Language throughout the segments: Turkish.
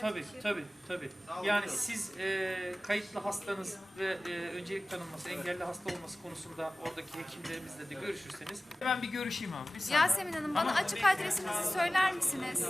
Tabii, tabii, tabii. Yani siz e, kayıtlı hastanız ve e, öncelik tanınması, engelli hasta olması konusunda oradaki hekimlerimizle de görüşürseniz hemen bir görüşeyim abi. Bir saniye. Yasemin Hanım bana açık adresinizi söyler misiniz?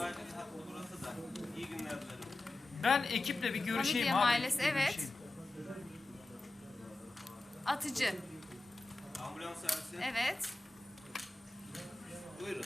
Ben ekiple bir görüşeyim Hamidiye abi. Mahallesi, evet. görüşeyim. Atıcı. Ambulans servisi. Evet. Buyurun.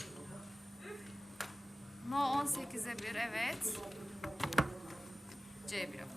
No 18'e 1 evet. C blok.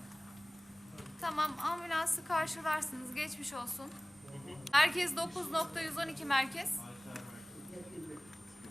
Tamam ambulansı karşılarsınız. Geçmiş olsun. Merkez 9.112 merkez.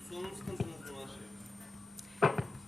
Solunum sıkıntınız mı var?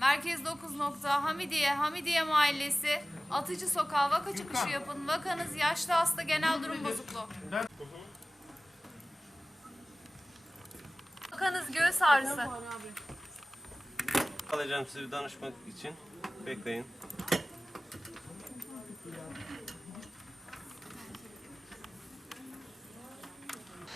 Merkez 9 nokta Hamidiye, Hamidiye Mahallesi, Atıcı Sokağı vaka çıkışı yapın. Vakanız yaşlı hasta genel durum bozukluğu. Vakanız göğüs ağrısı. Alacağım sizi danışmak için. Bekleyin.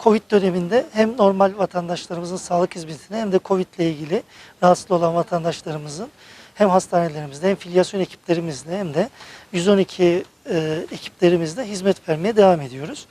Covid döneminde hem normal vatandaşlarımızın sağlık hizmetine hem de Covid ile ilgili rahatsız olan vatandaşlarımızın hem hastanelerimizde hem filyasyon ekiplerimizle hem de 112 e, ekiplerimizle hizmet vermeye devam ediyoruz.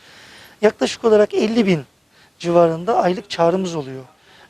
Yaklaşık olarak 50 bin civarında aylık çağrımız oluyor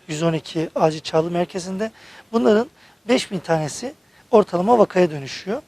112 acil çağrı merkezinde. Bunların 5 bin tanesi ortalama vakaya dönüşüyor.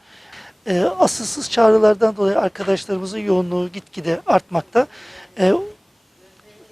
E, asılsız çağrılardan dolayı arkadaşlarımızın yoğunluğu gitgide artmakta. E,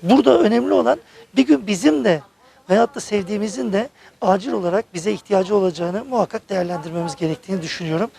Burada önemli olan bir gün bizim de da sevdiğimizin de acil olarak bize ihtiyacı olacağını muhakkak değerlendirmemiz gerektiğini düşünüyorum.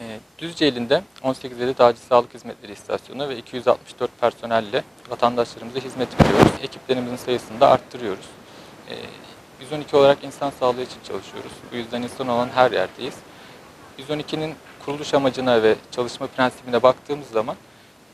E, Düzce'linde 18 adet acil sağlık hizmetleri istasyonu ve 264 personelle vatandaşlarımıza hizmet veriyoruz. Ekiplerimizin sayısını da arttırıyoruz. E, 112 olarak insan sağlığı için çalışıyoruz. Bu yüzden insan olan her yerdeyiz. 112'nin kuruluş amacına ve çalışma prensibine baktığımız zaman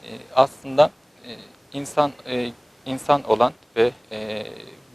e, aslında e, insan e, insan olan ve e,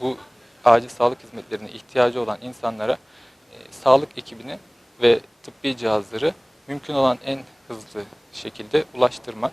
bu acil sağlık hizmetlerine ihtiyacı olan insanlara e, sağlık ekibini ve tıbbi cihazları mümkün olan en hızlı şekilde ulaştırmak.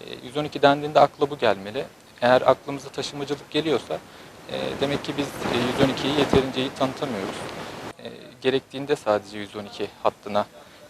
E, 112 dendiğinde akla bu gelmeli. Eğer aklımıza taşımacılık geliyorsa e, demek ki biz e, 112'yi yeterince iyi tanıtamıyoruz. E, gerektiğinde sadece 112 hattına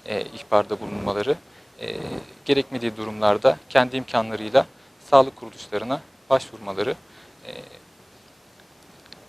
e, ihbarda bulunmaları, e, gerekmediği durumlarda kendi imkanlarıyla sağlık kuruluşlarına başvurmaları, e,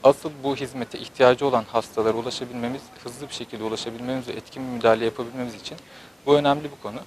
asıl bu hizmete ihtiyacı olan hastalara ulaşabilmemiz, hızlı bir şekilde ulaşabilmemiz ve etkin bir müdahale yapabilmemiz için bu önemli bir konu.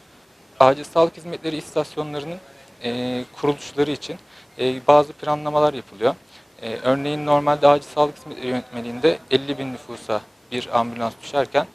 Acil sağlık hizmetleri istasyonlarının e, kuruluşları için e, bazı planlamalar yapılıyor. E, örneğin normalde acil sağlık hizmetleri yönetmeliğinde 50 bin nüfusa bir ambulans düşerken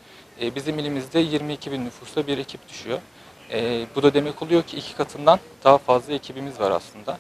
e, bizim ilimizde 22 bin nüfusa bir ekip düşüyor. E, bu da demek oluyor ki iki katından daha fazla ekibimiz var aslında.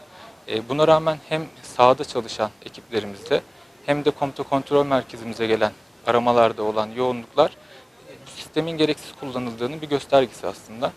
E, buna rağmen hem sahada çalışan ekiplerimizde hem de komuta kontrol merkezimize gelen aramalarda olan yoğunluklar e, sistemin gereksiz kullanıldığının bir göstergesi aslında.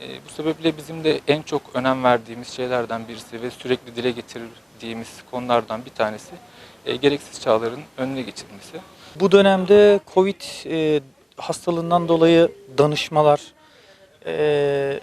E, bu sebeple bizim de en çok önem verdiğimiz şeylerden birisi ve sürekli dile getirdiğimiz konulardan bir tanesi gereksiz çağların önüne geçilmesi. Bu dönemde Covid hastalığından dolayı danışmalar, e,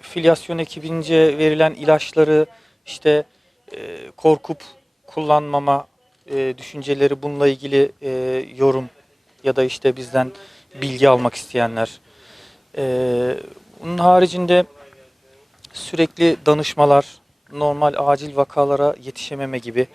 filyasyon ekibince verilen ilaçları işte e, korkup kullanmama e, düşünceleri bununla ilgili e, yorum ya da işte bizden bilgi almak isteyenler. E, bunun haricinde sürekli danışmalar, normal acil vakalara yetişememe gibi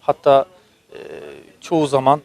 hatta e, çoğu zaman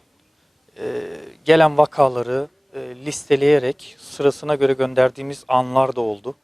e, gelen vakaları e, listeleyerek sırasına göre gönderdiğimiz anlar da oldu.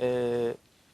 E,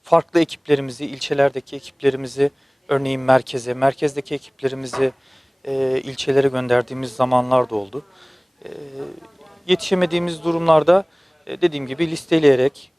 farklı ekiplerimizi, ilçelerdeki ekiplerimizi örneğin merkeze, merkezdeki ekiplerimizi e, ilçelere gönderdiğimiz zamanlar da oldu. E, yetişemediğimiz durumlarda e, dediğim gibi listeleyerek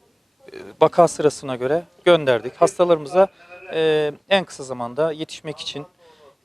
e, vaka sırasına göre gönderdik. Hastalarımıza e, en kısa zamanda yetişmek için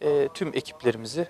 e, tüm ekiplerimizi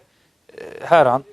e, her an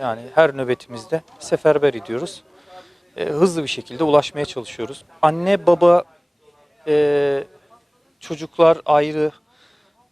yani her nöbetimizde seferber ediyoruz. E, hızlı bir şekilde ulaşmaya çalışıyoruz. Anne baba e, çocuklar ayrı.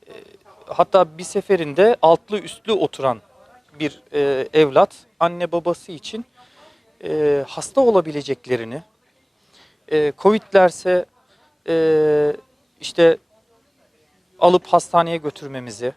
E, hatta bir seferinde altlı üstlü oturan bir e, evlat anne babası için e, hasta olabileceklerini e, Covid'lerse e, işte alıp hastaneye götürmemizi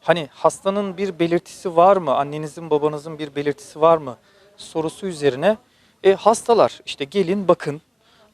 hani hastanın bir belirtisi var mı annenizin babanızın bir belirtisi var mı sorusu üzerine E, hastalar işte gelin bakın,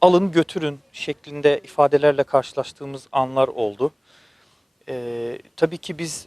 alın götürün şeklinde ifadelerle karşılaştığımız anlar oldu. E, tabii ki biz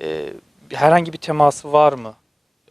e, herhangi bir teması var mı?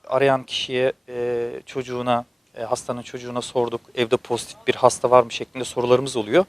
Arayan kişiye, e, çocuğuna, e, hastanın çocuğuna sorduk. Evde pozitif bir hasta var mı şeklinde sorularımız oluyor.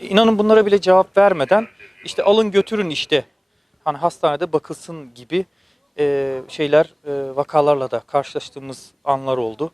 İnanın bunlara bile cevap vermeden işte alın götürün işte hani hastanede bakılsın gibi e, şeyler e, vakalarla da karşılaştığımız anlar oldu.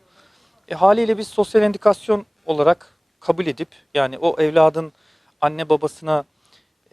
E, haliyle biz sosyal endikasyon olarak kabul edip yani o evladın anne babasına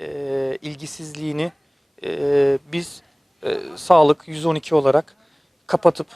e, ilgisizliğini e, biz e, sağlık 112 olarak kapatıp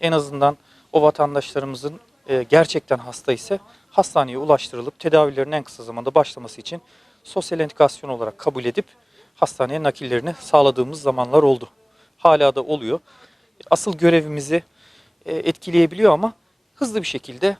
en azından o vatandaşlarımızın e, gerçekten hasta ise hastaneye ulaştırılıp tedavilerin en kısa zamanda başlaması için sosyal endikasyon olarak kabul edip hastaneye nakillerini sağladığımız zamanlar oldu. Hala da oluyor. Asıl görevimizi e, etkileyebiliyor ama hızlı bir şekilde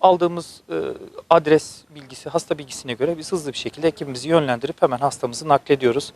aldığımız e, adres bilgisi, hasta bilgisine göre biz hızlı bir şekilde ekibimizi yönlendirip hemen hastamızı naklediyoruz.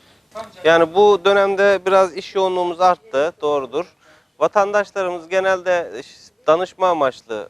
Yani bu dönemde biraz iş yoğunluğumuz arttı, doğrudur. Vatandaşlarımız genelde iş- danışma amaçlı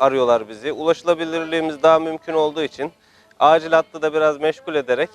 arıyorlar bizi. Ulaşılabilirliğimiz daha mümkün olduğu için acil hattı da biraz meşgul ederek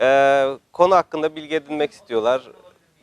eee, konu hakkında bilgi edinmek istiyorlar.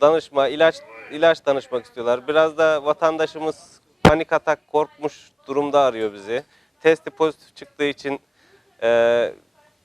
Danışma, ilaç ilaç danışmak istiyorlar. Biraz da vatandaşımız panik atak, korkmuş durumda arıyor bizi. Testi pozitif çıktığı için eee,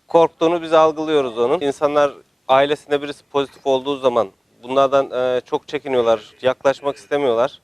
korktuğunu biz algılıyoruz onun. İnsanlar ailesinde birisi pozitif olduğu zaman bunlardan eee, çok çekiniyorlar, yaklaşmak istemiyorlar.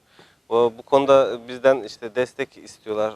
O, bu konuda bizden işte destek istiyorlar.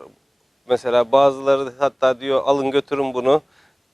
Mesela bazıları hatta diyor alın götürün bunu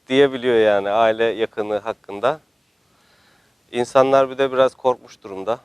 diyebiliyor yani aile yakını hakkında. İnsanlar bir de biraz korkmuş durumda.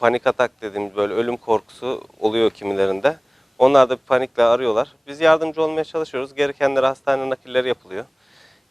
Panik atak dediğimiz böyle ölüm korkusu oluyor kimilerinde. Onlar da bir panikle arıyorlar. Biz yardımcı olmaya çalışıyoruz. Gerekenleri hastane nakilleri yapılıyor.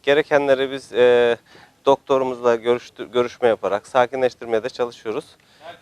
Gerekenleri biz e, doktorumuzla görüştü, görüşme yaparak sakinleştirmeye de çalışıyoruz.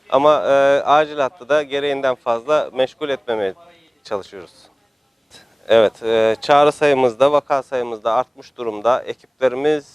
Ama e, acil hattı da gereğinden fazla meşgul etmemeye çalışıyoruz. Evet, e, çağrı sayımız da vaka sayımız da artmış durumda. Ekiplerimiz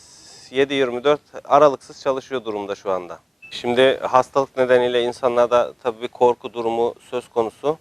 7-24 aralıksız çalışıyor durumda şu anda. Şimdi hastalık nedeniyle insanlarda tabii korku durumu söz konusu.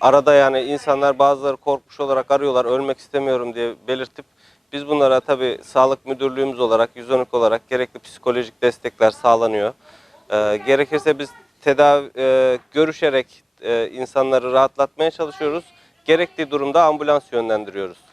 Arada yani insanlar bazıları korkmuş olarak arıyorlar, ölmek istemiyorum diye belirtip biz bunlara tabii sağlık müdürlüğümüz olarak, 112 olarak gerekli psikolojik destekler sağlanıyor. Ee, gerekirse biz tedavi e, görüşerek e, insanları rahatlatmaya çalışıyoruz. Gerektiği durumda ambulans yönlendiriyoruz.